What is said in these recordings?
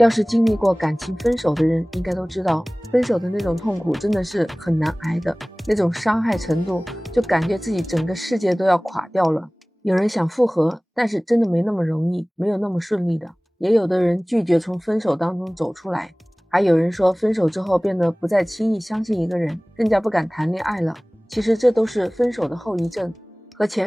要是经历过感情分手的人，应该都知道，分手的那种痛苦真的是很难挨的，那种伤害程度，就感觉自己整个世界都要垮掉了。有人想复合，但是真的没那么容易，没有那么顺利的。也有的人拒绝从分手当中走出来，还有人说分手之后变得不再轻易相信一个人，更加不敢谈恋爱了。其实这都是分手的后遗症。和前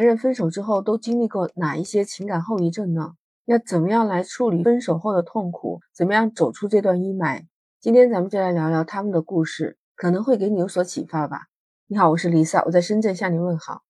任分手之后都经历过哪一些情感后遗症呢？要怎么样来处理分手后的痛苦？怎么样走出这段阴霾？今天咱们就来聊聊他们的故事，可能会给你有所启发吧。你好，我是 Lisa，我在深圳向你问好。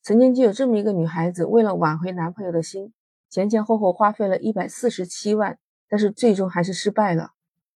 曾经就有这么一个女孩子，为了挽回男朋友的心，前前后后花费了一百四十七万，但是最终还是失败了。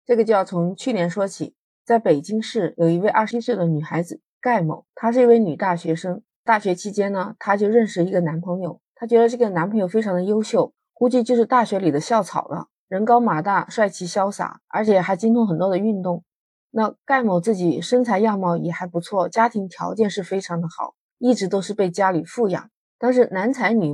这个就要从去年说起，在北京市有一位二十一岁的女孩子盖某，她是一位女大学生。大学期间呢，她就认识一个男朋友，她觉得这个男朋友非常的优秀，估计就是大学里的校草了，人高马大，帅气潇洒，而且还精通很多的运动。那盖某自己身材样貌也还不错，家庭条件是非常的好，一直都是被家里富养，但是男才女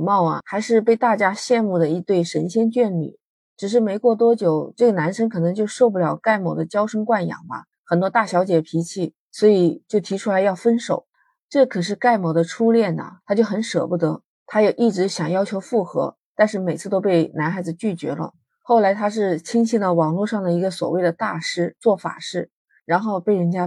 貌啊，还是被大家羡慕的一对神仙眷侣。只是没过多久，这个男生可能就受不了盖某的娇生惯养吧，很多大小姐脾气，所以就提出来要分手。这可是盖某的初恋呐，他就很舍不得，他也一直想要求复合，但是每次都被男孩子拒绝了。后来他是轻信了网络上的一个所谓的大师做法事，然后被人家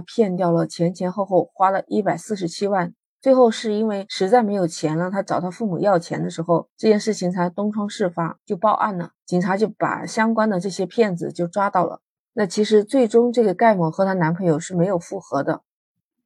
骗掉了，前前后后花了一百四十七万。最后是因为实在没有钱了，他找他父母要钱的时候，这件事情才东窗事发，就报案了。警察就把相关的这些骗子就抓到了。那其实最终这个盖某和她男朋友是没有复合的。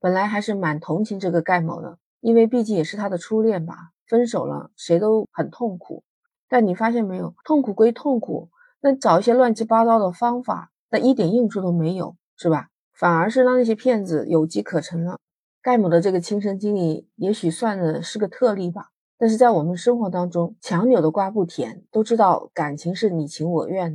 本来还是蛮同情这个盖某的，因为毕竟也是他的初恋吧。分手了，谁都很痛苦。但你发现没有，痛苦归痛苦，那找一些乱七八糟的方法，那一点用处都没有，是吧？反而是让那些骗子有机可乘了。盖某的这个亲身经历，也许算的是个特例吧。但是在我们生活当中，强扭的瓜不甜，都知道感情是你情我愿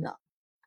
的。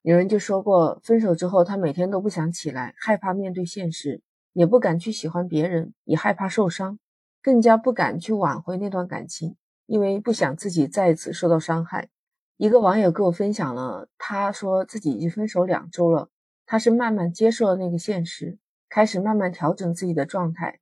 有人就说过，分手之后，他每天都不想起来，害怕面对现实。也不敢去喜欢别人，也害怕受伤，更加不敢去挽回那段感情，因为不想自己再次受到伤害。一个网友给我分享了，他说自己已经分手两周了，他是慢慢接受了那个现实，开始慢慢调整自己的状态。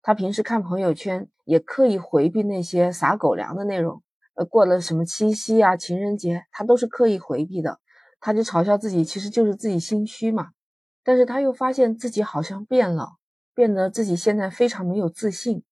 他平时看朋友圈，也刻意回避那些撒狗粮的内容，呃，过了什么七夕啊、情人节，他都是刻意回避的。他就嘲笑自己，其实就是自己心虚嘛。但是他又发现自己好像变了，变得自己现在非常没有自信，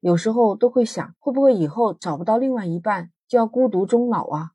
有时候都会想，会不会以后找不到另外一半，就要孤独终老啊？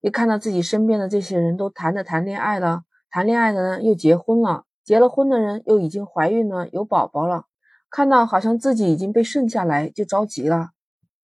又看到自己身边的这些人都谈着谈恋爱了，谈恋爱的呢又结婚了，结了婚的人又已经怀孕了，有宝宝了，看到好像自己已经被剩下来，就着急了，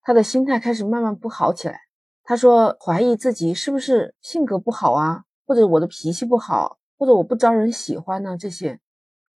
他的心态开始慢慢不好起来。他说怀疑自己是不是性格不好啊，或者我的脾气不好。或者我不招人喜欢呢？这些，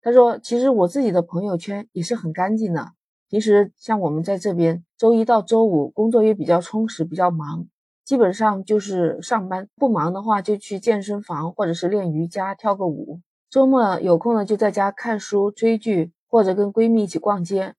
他说，其实我自己的朋友圈也是很干净的。平时像我们在这边，周一到周五工作也比较充实，比较忙，基本上就是上班。不忙的话，就去健身房或者是练瑜伽、跳个舞。周末有空呢，就在家看书、追剧，或者跟闺蜜一起逛街。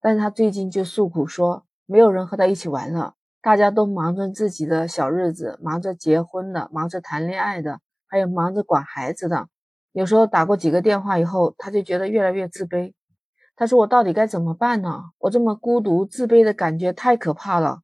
但是她最近就诉苦说，没有人和她一起玩了，大家都忙着自己的小日子，忙着结婚的，忙着谈恋爱的。还有忙着管孩子的，有时候打过几个电话以后，他就觉得越来越自卑。他说：“我到底该怎么办呢？我这么孤独、自卑的感觉太可怕了。”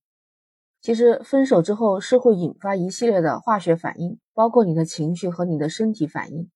其实分手之后是会引发一系列的化学反应，包括你的情绪和你的身体反应。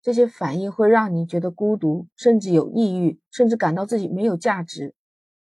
这些反应会让你觉得孤独，甚至有抑郁，甚至感到自己没有价值。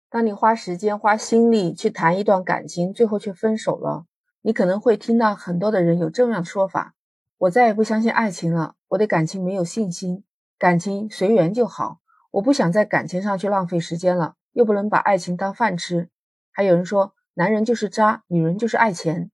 当你花时间、花心力去谈一段感情，最后却分手了，你可能会听到很多的人有这样的说法。我再也不相信爱情了，我对感情没有信心，感情随缘就好。我不想在感情上去浪费时间了，又不能把爱情当饭吃。还有人说，男人就是渣，女人就是爱钱，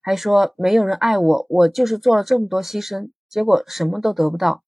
还说没有人爱我，我就是做了这么多牺牲，结果什么都得不到。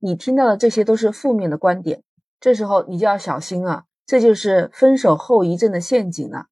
你听到的这些都是负面的观点，这时候你就要小心了，这就是分手后遗症的陷阱了。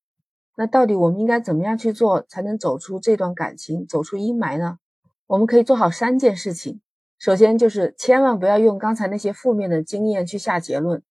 那到底我们应该怎么样去做，才能走出这段感情，走出阴霾呢？我们可以做好三件事情。首先就是千万不要用刚才那些负面的经验去下结论。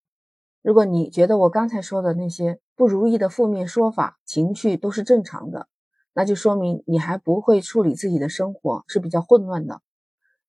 如果你觉得我刚才说的那些不如意的负面说法、情绪都是正常的，那就说明你还不会处理自己的生活，是比较混乱的。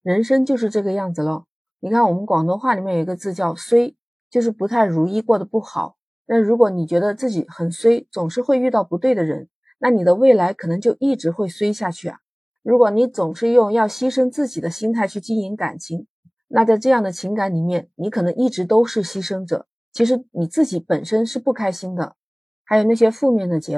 人生就是这个样子咯。你看，我们广东话里面有一个字叫“衰”，就是不太如意，过得不好。那如果你觉得自己很衰，总是会遇到不对的人，那你的未来可能就一直会衰下去啊。如果你总是用要牺牲自己的心态去经营感情，那在这样的情感里面，你可能一直都是牺牲者。其实你自己本身是不开心的。还有那些负面的结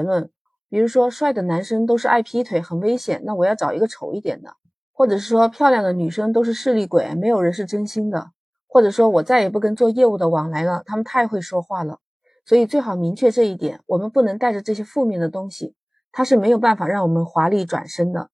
论，比如说帅的男生都是爱劈腿，很危险，那我要找一个丑一点的；或者是说漂亮的女生都是势利鬼，没有人是真心的；或者说我再也不跟做业务的往来了，他们太会说话了。所以最好明确这一点，我们不能带着这些负面的东西，它是没有办法让我们华丽转身的。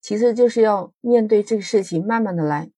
其次就是要面对这个事情，慢慢的来，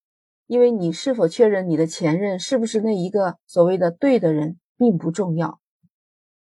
因为你是否确认你的前任是不是那一个所谓的对的人，并不重要。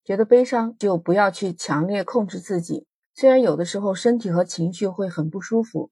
觉得悲伤就不要去强烈控制自己，虽然有的时候身体和情绪会很不舒服，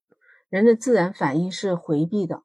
人的自然反应是回避的，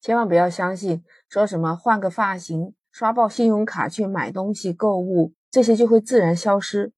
千万不要相信说什么换个发型、刷爆信用卡去买东西购物，这些就会自然消失。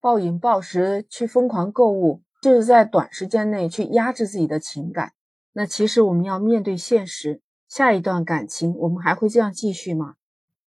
暴饮暴食去疯狂购物。就是在短时间内去压制自己的情感，那其实我们要面对现实，下一段感情我们还会这样继续吗？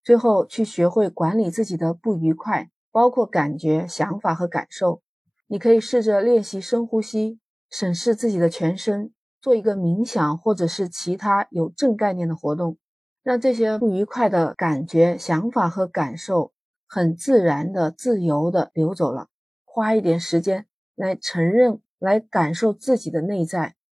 最后去学会管理自己的不愉快，包括感觉、想法和感受。你可以试着练习深呼吸，审视自己的全身，做一个冥想或者是其他有正概念的活动，让这些不愉快的感觉、想法和感受很自然的、自由的流走了。花一点时间。来承认，来感受自己的内在，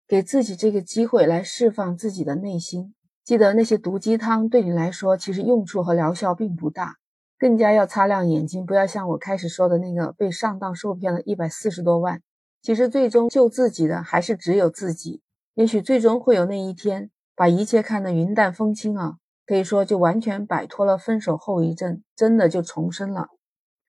给自己这个机会来释放自己的内心。记得那些毒鸡汤对你来说，其实用处和疗效并不大，更加要擦亮眼睛，不要像我开始说的那个被上当受骗了一百四十多万。其实最终救自己的还是只有自己。也许最终会有那一天，把一切看得云淡风轻啊，可以说就完全摆脱了分手后遗症，真的就重生了。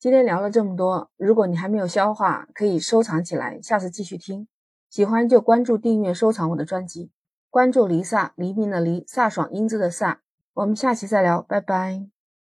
今天聊了这么多，如果你还没有消化，可以收藏起来，下次继续听。喜欢就关注、订阅、收藏我的专辑。关注黎萨，黎明的黎，飒爽英姿的飒。我们下期再聊，拜拜。